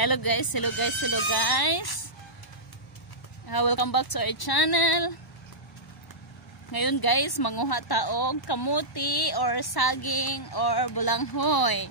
Hello guys, hello guys, hello guys. Uh, welcome back to our channel. Ngayon guys, manguha taog kamuti or saging or bulanghoy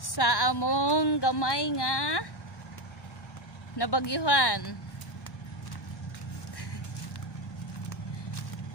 sa among gamay nga nabagyuhan.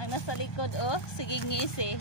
Ang nasa likod oh, sige ngisi.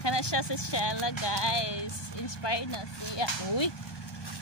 Kana siya sa Shella guys. Inspired na siya. Uy!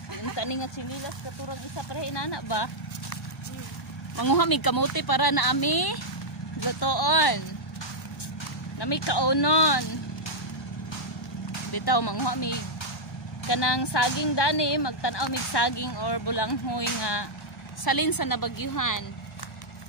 Ang tani nga sinilas katurang isa para inana ba? Manguhamig kamuti para na ami lutoon. Nami kaunon. Bitaw manguhamig kanang saging dani magtanaw mig saging or bulanghoy nga salin sa nabagyuhan.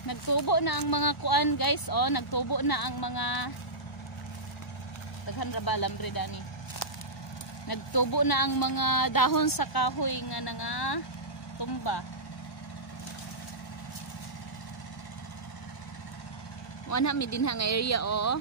Nagtubo na ang mga kuan guys oh, nagtubo na ang mga daghan ra ba dani. Nagtubo na ang mga dahon sa kahoy nga nga tumba. Wana mi din nga area oh.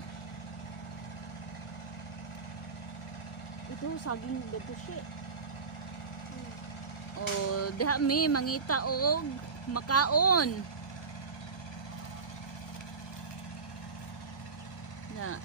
Ito saging dito siya. Oh, diha mi mangita og makaon. Na.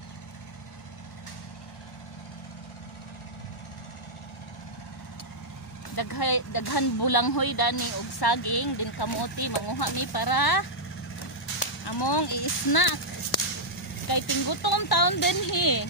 Daghay, daghan bulanghoy dani og saging. Din kamote manguha mi para among i-snack. Kay pinggutom taon din hi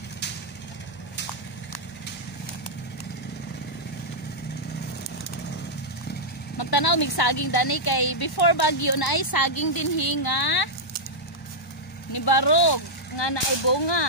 magtanaw mig saging dani kay before bagyo na ay saging din hi nga ni barog nga na ay bunga.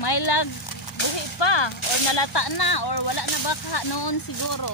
May lag or nalata na or wala na baka noon siguro.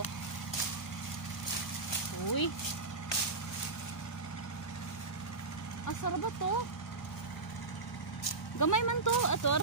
Uy. Asar ba to? Gamay man to ator.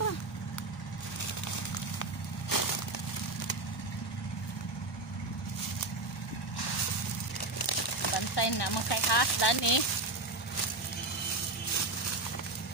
Bantay na kay hasdan eh.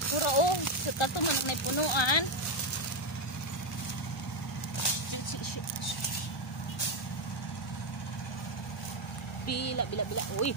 Pura oh sa kato man may punuan bila bila bila. Uy.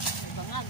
May bangag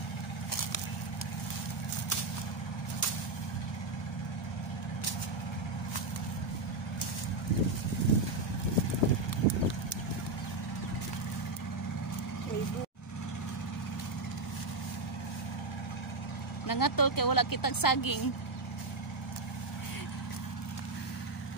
nangatol kay wala kitang saging.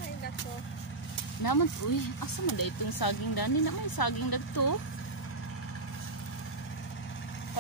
Ay, nako. naman uy asa man da itong saging dani? Na may saging dagto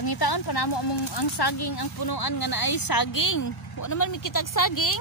pangitaan pa namo among ang saging ang punuan nga naay saging. Wa naman mi kitag saging.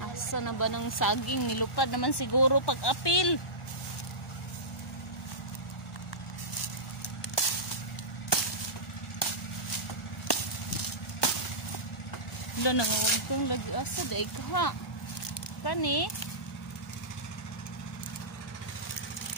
Asa na ba ng saging? Nilupad naman siguro pag apil. Lo nang kung lagi asa day ka kani?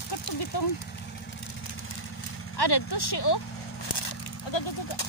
Kato bitong ada to siya oh agad agad agad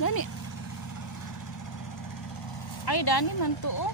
Dani ay dani man to oh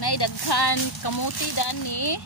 naidaghan kamuti dani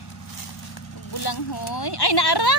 bulanghoy ay naara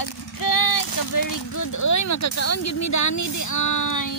agay ka very good oy makakaon gyud mi dani di ay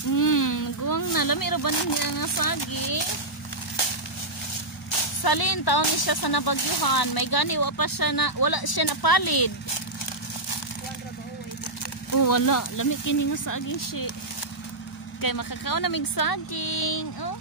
Hmm, guwang na lami ra ba niya nga saging? Salin taon ni siya sa nabagyuhan, may gani wa pa siya na wala siya na palid. Oh, wala. Lami kini nga saging si. Kay makakaon na mig saging. Oh.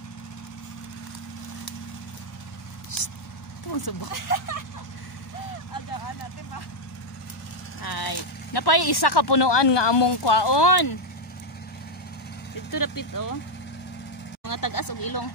Shh. Sa ba? Adaan natin ba? Ay, napay isa ka punuan nga among kwaon. Dito dapit oh. Mga tagas og ilong.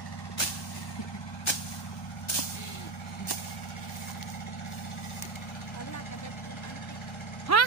Ha?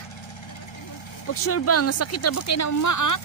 Pag sure ba nga sakit ra ba kay na umma ah?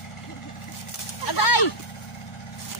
Agay!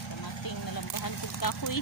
Kamating nalambahan kong kahoy.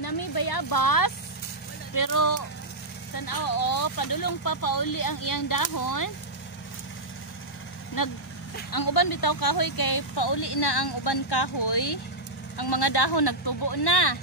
Nami bayabas. Pero tanaw oh, padulong pa pauli ang iyang dahon. Nag ang uban bitaw kahoy kay pauli na ang uban kahoy. Ang mga dahon nagtubo na.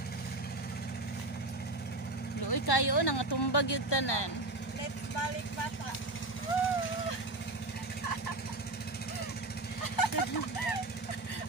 Luoy kayo nang tumbag yung tanan. Let's balik bata.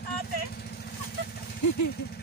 Ate.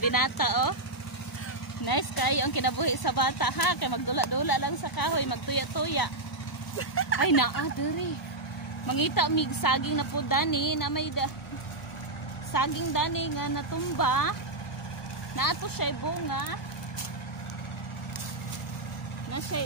So, nagbinata oh. Nice kayo ang kinabuhi sa bata ha. Kay magdula-dula lang sa kahoy, magtuya-tuya. Ay naa diri. Mangita mig saging na po dani na may da, saging dani nga natumba. Naato siya bunga. Na siya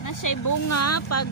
na siya bunga pag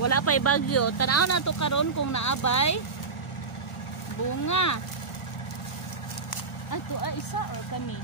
wala pa'y bagyo. Tanaw na to karon kung naabay bunga. Ato ay isa or kami.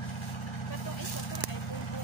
Katong isa to ay tubo.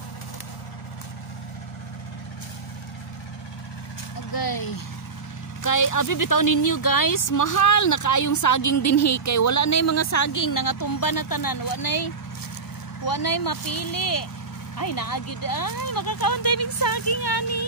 Okay. Kay abi bitaw ninyo guys, mahal na kaayong saging dinhi kay wala na mga saging na nga tumba na tanan, wa nay wa nay mapili. Ay naagid ay makakaon tayo ng saging ani.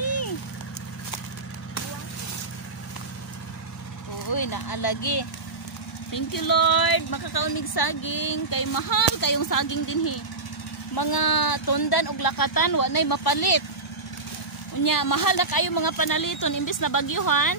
Uy, naalagi. Thank you Lord, makakaunig saging kay mahal kayong saging dinhi. Mga tundan ug lakatan wa nay mapalit. Unya, mahal na kayo mga panaliton imbis na bagyuhan.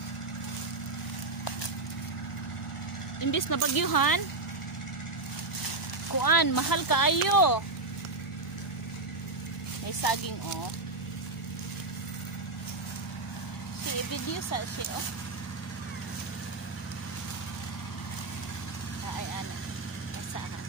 Imbis na bagyuhan. Kuan, mahal kaayo. May saging oh. Si video sa si oh. Ah, Ay ano. Asa ha.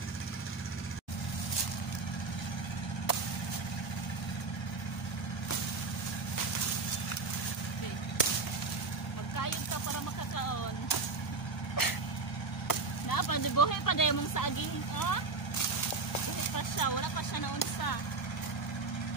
Magkayod ka para makakaon. Napa, buhay pa dahil mong saging, oh? Buhay pa siya, wala pa siya na unsa.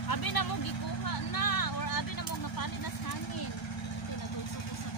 Abi na mo gikuha na, or abi na mo mapali na sa hangin. Ito, nagusok ko sa...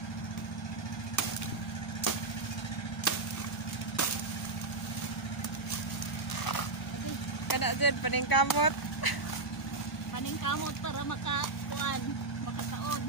Kana dyan, paning kamot. Paning kamot para makakuan, makakaon.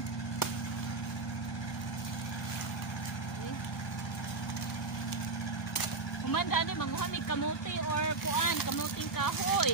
Humanda ni manguha ni kamuti or kuan, kamuting kahoy.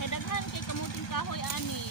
Kay daghan kay kamuting kahoy ani.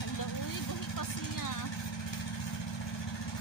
Handa uy, buhi pa siya.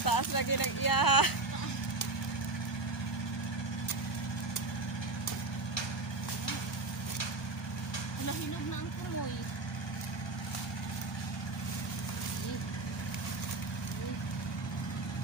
Taas lagi ng iya. Nahinog na ang kumoy.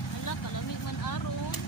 Hala, kalamig man aron.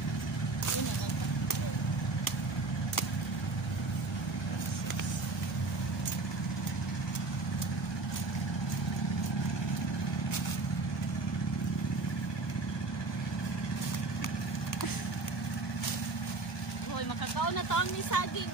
Makakaon na taon ni saging,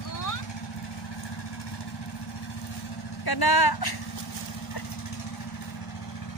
oh. Kana.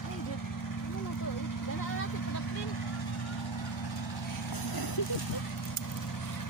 Ay, good. Ano na to? eh? Gana na natin, pinaklin.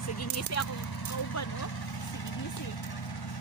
Sige ngisi ako. Kauban, oh. Sige ngisi.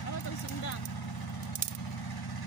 Ako itong sundang.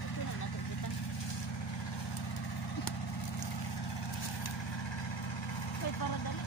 Ito na natin kita. Kay para dali.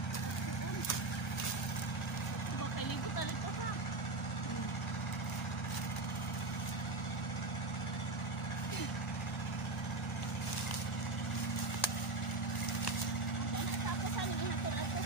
Diba, kay libot na ito ha. Ano, tapos ano, inato nato.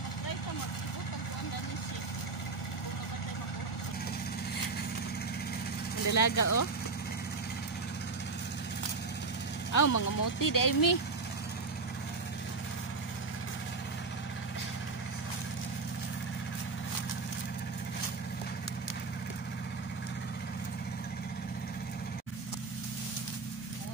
Mag-try ka mag-ibot ang kuwan dami siya. Kung kapatay makuha siya. Ang dalaga oh. Ah, mga muti dahil mi.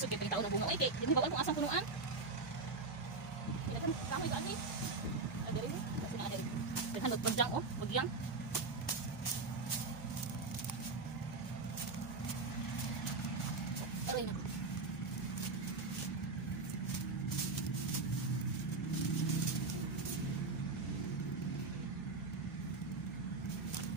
So, kaya pagkitaon ang bunga. Oy, kaya, hindi bawal kung asang punuan. Ilagyan, kahoy ka, ani. Agari mo. Kasi nga, agari. Daghan, magpagjang, oh. Magyang.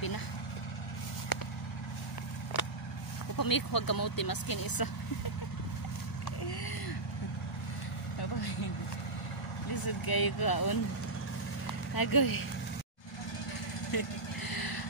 Pina. Ko pa may huwag kamuti maskin isa. Lisod kayo kaon. Agoy.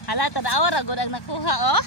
Hala, tanawa ra gud ang nakuha oh.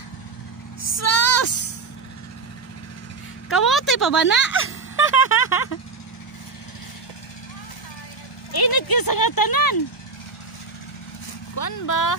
Sus! Kamote pa ba na? Init ka sa tanan. Kuan ba?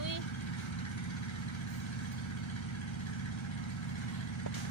Uy.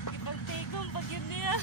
Ipagtigong pag yun niya.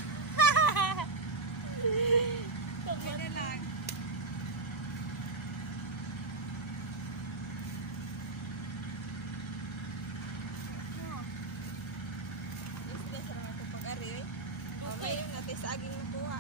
Ganyan lang. Yes, yes, ra ako pag-ari. Okay, natin sa aging nakuha.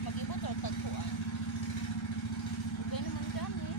Mag-ibot o tagpuan. Okay naman dami.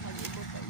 Mag-ibot ay.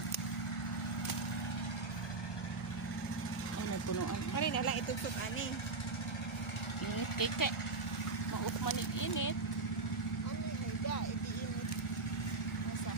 Ay, nagpunuan. Kani na lang itugsok ani. Init kay kay. Mauk manig init. Ano ay da idiinit. Asa?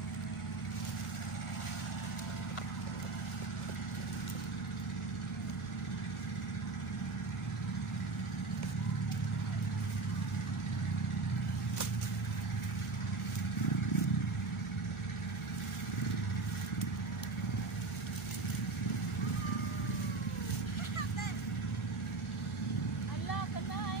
Ala, kanay.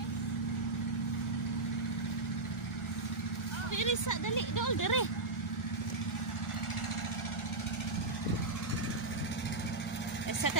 Diri sa dali, dool dire.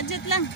Isa ka jud lang.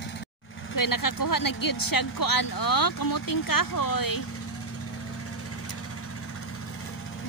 Kaya nakakuha na gyud siya kuan oh, kamuting kahoy.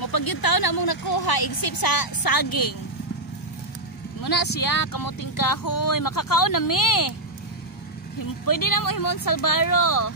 Mo pag yun taon na mong nakuha, igsip sa saging. Muna siya, kamuting kahoy, makakaon na mi. Pwede na mo himon salbaro.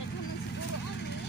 Daghan man siguro ani.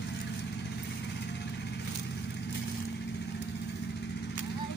Ay.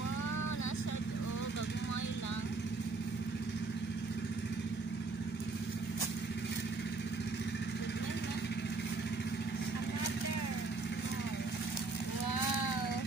Wow, nasa oh, gagmay lang. Gagmay na. Wow.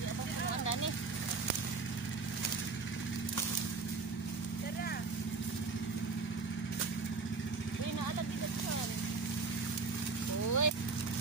Di apa punuan dani. Tara. Uy, naatag dito son. Uy,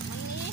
mani.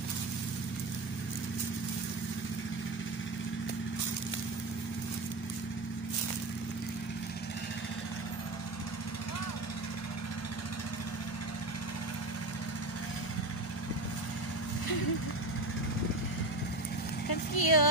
Ang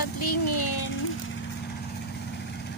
cute, lingin.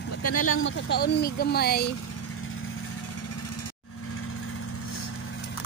Baka na lang makakaon mi gamay.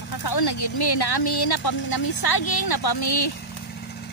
Makakaon na gid mi na ami na pami nami saging na pami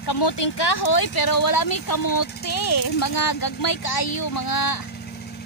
kamuting kahoy pero wala mi kamote. Mga gagmay kaayo, mga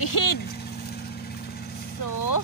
ihid. So,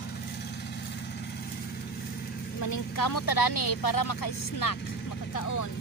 maning kamot tadani para maka-snack, makakaon.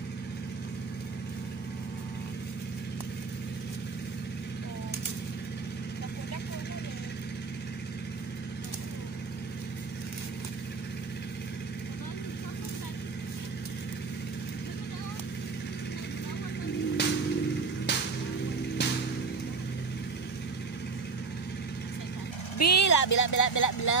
Ay, bila, bila, bila, bila, bila.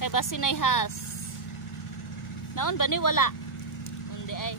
Kay basin ay has. Naon ba ni wala? Hindi ay.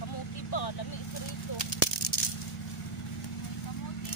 Kamuti ba? Lami ito rito. Kamuti.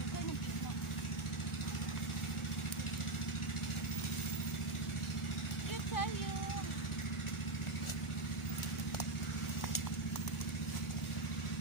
Okay, nagkita. Good tayo.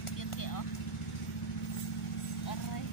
Cute kaya, oh. Aray.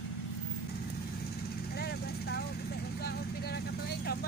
Wala na ba sa tao? Bisa kung saan kung pinara ka pala, kamay siya mo.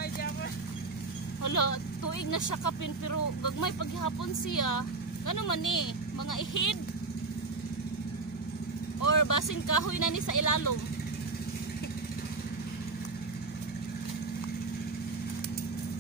Hala, tuig na siya kapin pero gagmay paghapon siya. Ano man ni, mga ihid. Or basin kahoy na ni sa ilalong.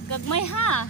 Gagmay ha.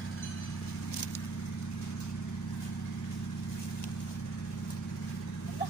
Hala,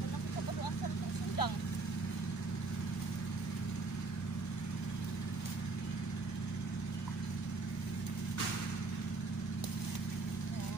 wala ko sa paduasan ng sundang.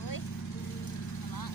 Hoy. Kumain.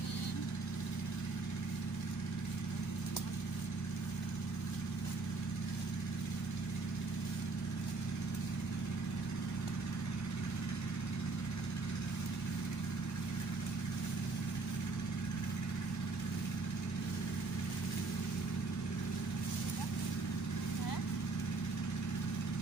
Ha?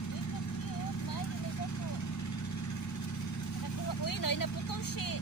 Uy, kapiyot. May, hindi ka po. Nakuha, uy, na, naputol siya.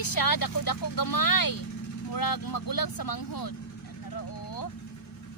Kani siya, dako-dako gamay. Murag magulang sa manghod. Narao.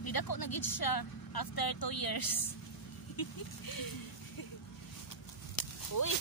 Di dako na gid siya after 2 years. Uy.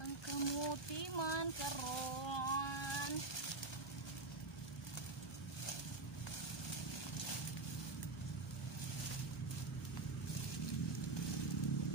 Ang kamuti man karon.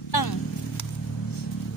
Ang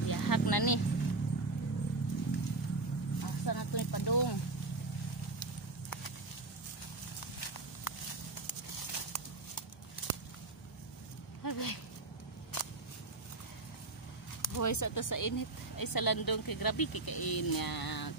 yahak na ni. Asa na to padong. Agay. Huwag sa to sa init. Ay sa landong kay grabe kay kainat.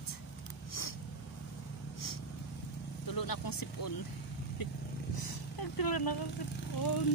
Tulo na akong sipon. Nagtulo na akong sipon.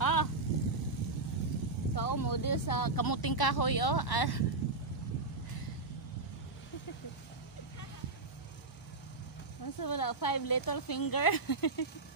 Ah. Kao mo di sa kamuting kahoy oh. Ah. Masa wala five little finger.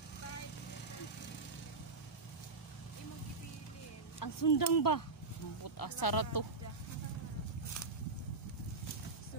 Imong gipilin. Ang sundang ba? Mabut asara to.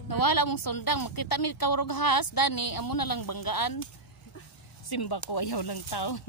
Nawala mong sundang, makita mi kawrog has dani amo na lang banggaan. Simba ko ayaw lang taon.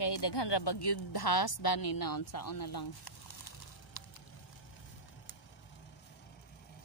Kay daghan ra bagyud has dani naon saon na lang.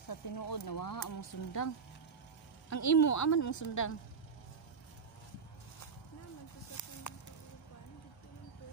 Sa tinuod na wa among sundang. Ang imo aman mong sundang. Naman to sa kanyang kauban. Dito man to.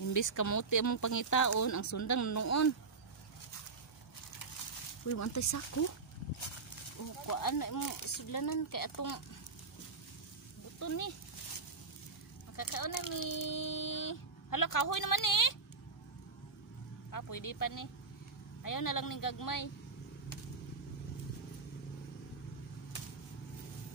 Imbis kamuti among pangitaon ang sundang noon. Uy, mantay sako. Oh, kuan na mo sudlanan kay atong buton ni. Makakaon na mi. Hala kahoy naman ni. Ah, pwede pa ni. Ayaw na lang ning gagmay.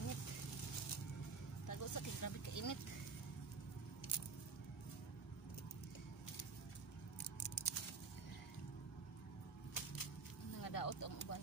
Init. Tago sa kay grabe ka init. Nga daot ang uban.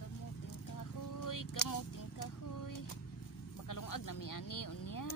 Kamuting kahoy, kamuting kahoy. Makalungag na mi ani unya.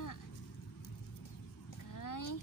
Kay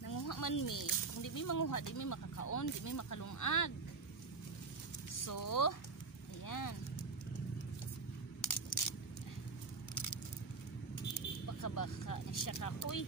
nanguha man mi. Kung di mi manguha, di mi makakaon, di mi makalungag. So, ayan. siya kahoy.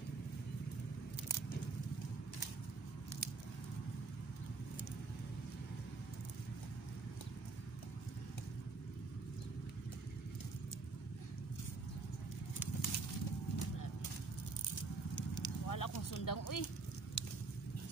Wala akong sundang. Uy,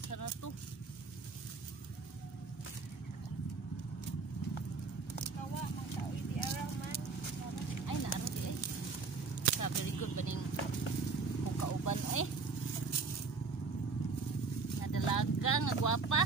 sana to. Kawa, mga kaoy di araw man. Ay, naano di ay. Sa very good ba ning kung kauban ay. Nadalaga, nga gwapa.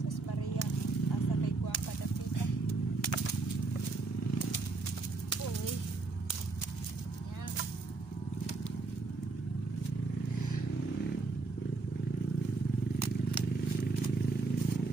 Sus Maria, asa kay guwapa dapita. Uy. Yan.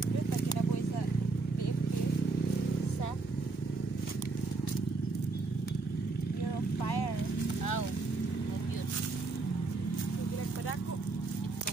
Yun, pag kinabuhi sa BFP, Sa? Year of Fire. Aw. Oh, yun. Bibilag pa dako. Ito.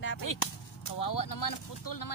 Napay, Uy. Kawawa naman.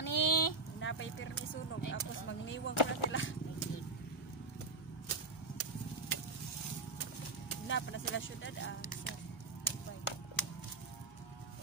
Eh. napay pirmi sunog. Ito. magniwang ko na sila. Ayun. Napa na sila syudad. Ah, sir. Goodbye.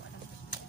Wala na syudad.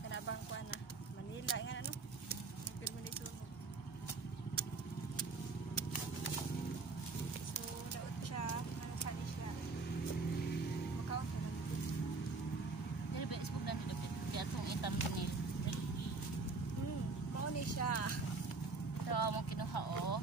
Kanabang ko na. Manila. Nga ano? May pirmi ni sunog. So, naot siya. Ano pa ni siya? Makaon siya lang. Pero Facebook na nila. Kaya itong itam din eh. Hmm, mao ni siya. Ito mo kinuha oh.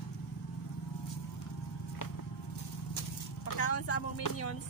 Pagkaon sa among minions.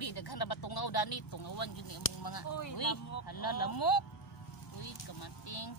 Grabe, daghan na ba tungaw dani? Tungawan yun yung mga... Uy, lamok, Hala, oh. lamok. Uy, kamating.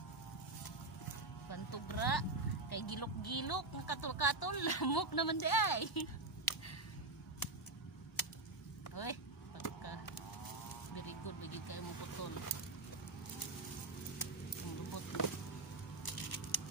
Pantugra. Kay gilok-gilok. Ang katol-katol. Lamok naman di ay. Uy, pagka... Very good. Bigyan kayo mo putol. Ang lupot.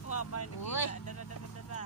Wa man Uy. kita. Dara dara dara.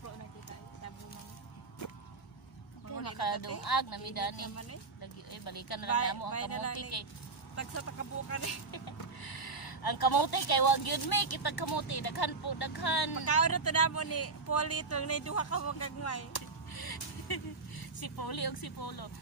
Pro na kita. Tabo man. Ito, nakadungag na midani. Eh. Lagi, ay, balikan na lang namo ang ni- kay... Tagsa takabukan eh. Ang kamuti kay wag yun may kitag kamuti daghan po daghan Pagkaon na to na mo ni Polly itong na duha ka mong gagmay. si Poli og si Polo.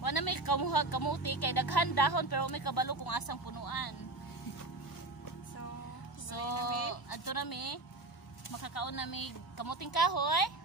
Wala may kamuha kamuti kay daghan dahon pero may kabalo kung asang punuan. So, So, adto na mi makakaon na mi kamuting kahoy.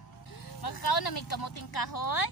Makakaon na mi kamuting kahoy.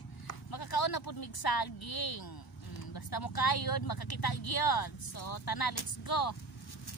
Makakaon na pud mig saging. Mm, basta mo kayod makakita gyud. So, tana let's go.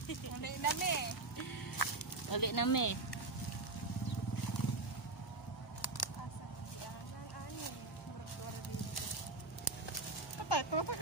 Uli na mi. Uli na pa.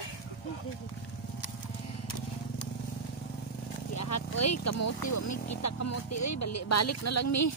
Iahak oy, kamuti wa mi kita kamuti oy, balik balik na lang mi.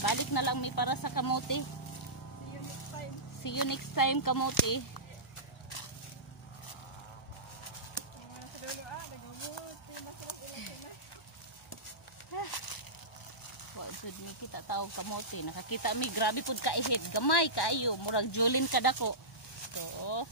Balik na lang mi para sa kamuti. See you next time. See you next time. Wa jud mi kita tawag kamuti. Nakakita mi grabe pud ka ihit. Gamay kaayo, murag julin kadako. So,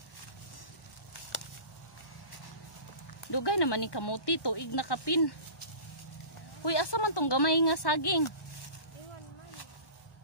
Dugay naman ni kamuti tuig na kapin. Huy, asa man tong gamay nga saging?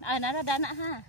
Ah, naradana ha.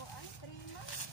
So, ano, three months?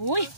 Months.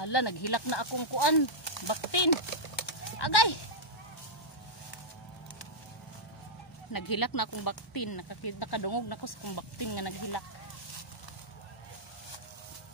hala naghilak na akong kuan, baktin. Agay. Naghilak na akong baktin, nakadungog na ko sa akong baktin nga naghilak.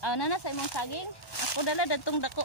Ah, nana sa imong saging? Ako dala datong dako.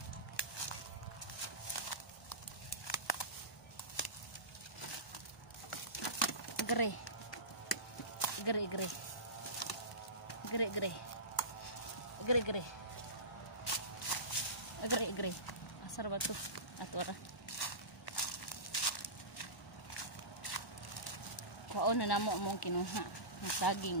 Kinuha. Ang saging.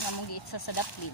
Nga mong giitsa sa daplin.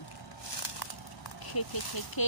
KKKK.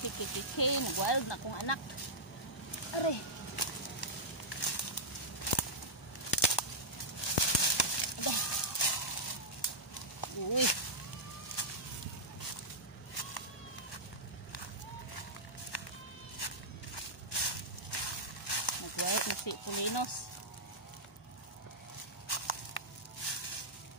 KKKK. Nag-wild na akong anak. Aray.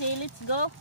Okay, let's go.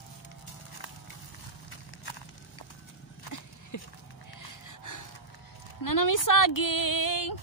Nanami saging.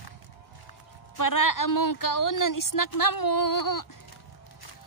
Para among kaunan snack na mo.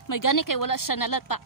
May gani kay wala siya nalata.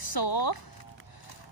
So,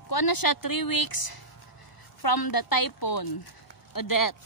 kuha na siya 3 weeks from the typhoon o death.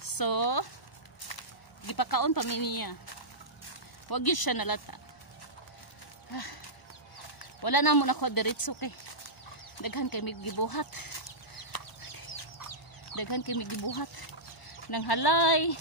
So, gipakaon pa niya. Wag yun siya nalata. Wala na mo na ko diretso kay. Daghan kay gibuhat. Daghan kay gibuhat. Nang halay.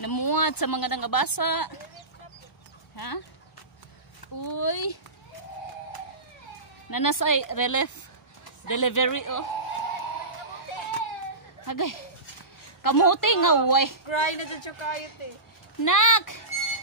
Namuat sa mga nangabasa. Ha? Uy. Nanasay relief delivery oh. Agay. Kamuti nga uy. Cry na dyan siya kayot eh. Nak!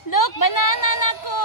Look, banana na ko!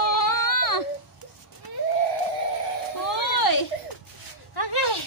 Okay.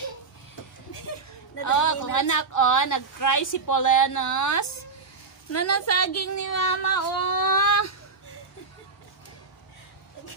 Oh, kung anak, oh, nag-cry si Polenos. Nanasaging ni mama, oh.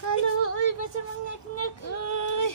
Kalo, uy, basta mangnak-nak, uy.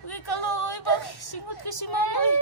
Uy, kalo, uy, bakit ko si mama, uy.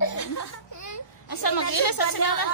Asa mag-ilas sa sinala?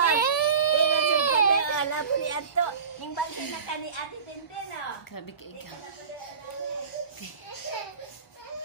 Alam ni Ato, ning balik na ka ni Ate Tintin, oh. Grabe ka ikaw.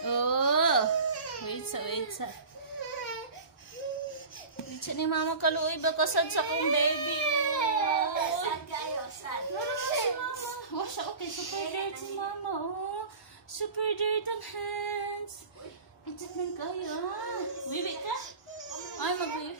Oh, wait sa, wait sa. Wait sa ni mama kaluoy ba kasad sa kong baby, oh. Saan kayo? Saan? Wala si mama. Oh, siya okay. Super dirt si mama, oh. Super dirt ang hands. Pinchat lang kayo, ah. Wiwi ka? Ay, mag-wiwi.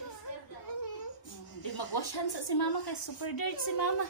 Hindi mag-wash hands si mama kay super dirt si mama.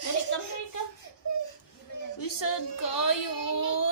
Dali, come here, come. Uy, sad kayo, uy.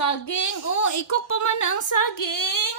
Saging. Oh, ikok pa man ang saging.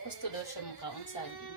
Gusto daw siya mukhaon saging.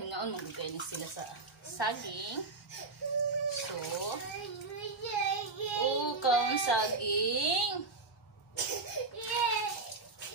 Hingaon magbigay ni sila sa saging. So, oh, kaon saging.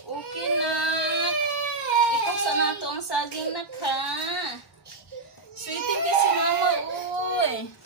Okay na. Ikok sa nato ang saging na ka. Sweetie ka si mama, uy.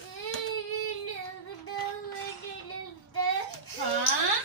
Ha?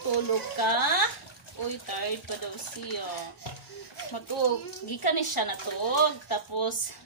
Tulog ka? Uy, tired pa daw siya. Matug, gikan ni siya natog, tapos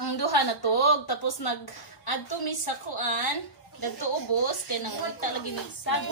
ang duha natog, tapos nag adto mi sa kuan, dagto ubos kay nang kita lagi ni sabi.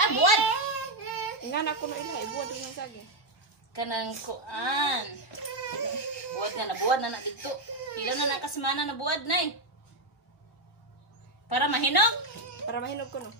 Ah, buwan! Nga na ako na ilahay, buwan ang sagi. Kanang kuan. Buwad na na, buwad na na dito. Pila na na kasimana na buwad na eh. Para mahinog. Para mahinog ko no.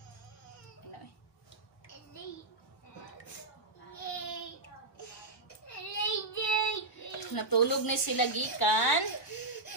Natulog na sila gikan.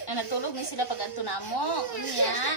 Ah, natulog na sila pag anto namo. Unya.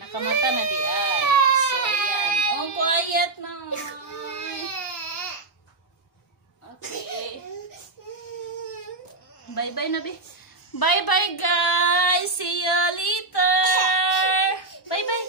Nakamata na di ay. So, ayan. Oh, quiet na. Okay. Bye-bye na, be. Bye-bye, guys. See you later. Bye-bye.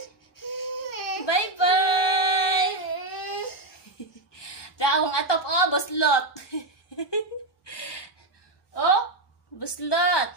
Bye-bye. Daong atop, oh, buslot. oh, buslot.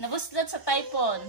Nabuslot sa typhoon.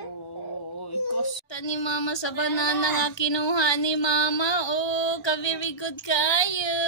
Oh, kosta ni mama sa banana nga kinuha ni mama. Oh, ka-very good kayo.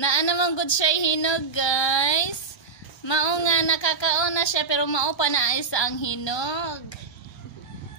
Naa naman good siya hinog, guys. Mao nga nakakaon na siya pero mao pa na ay sa ang hinog.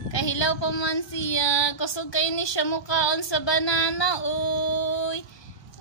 Kahilaw pa man siya. Kusog kayo ni siya mukaon sa banana, oy.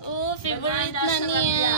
Oh, favorite na niya.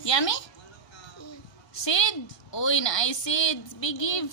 Yummy? Sid? Uy, na ay seeds. Big give.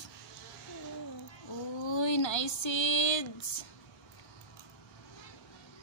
Uy, na ay seeds.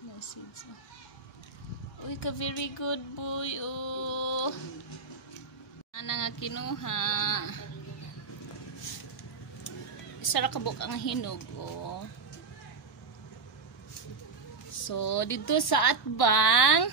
Na ay seeds. Uy, ka very good boy. Oh. Ana nga kinuha. Isa ra kabuk ang hinog. Oh. So, dito sa Atbang,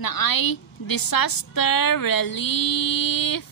na ay Disaster Relief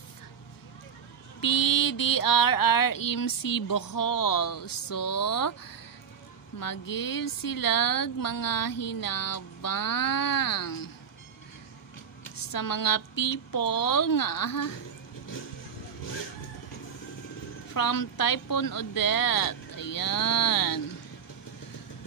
PDRRMC Bohol. So, Mag-give silag mga hinabang sa mga people nga from Typhoon Odette. Ayan.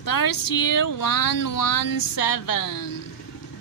Tarsier 117.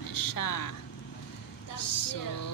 Ayan siya. So,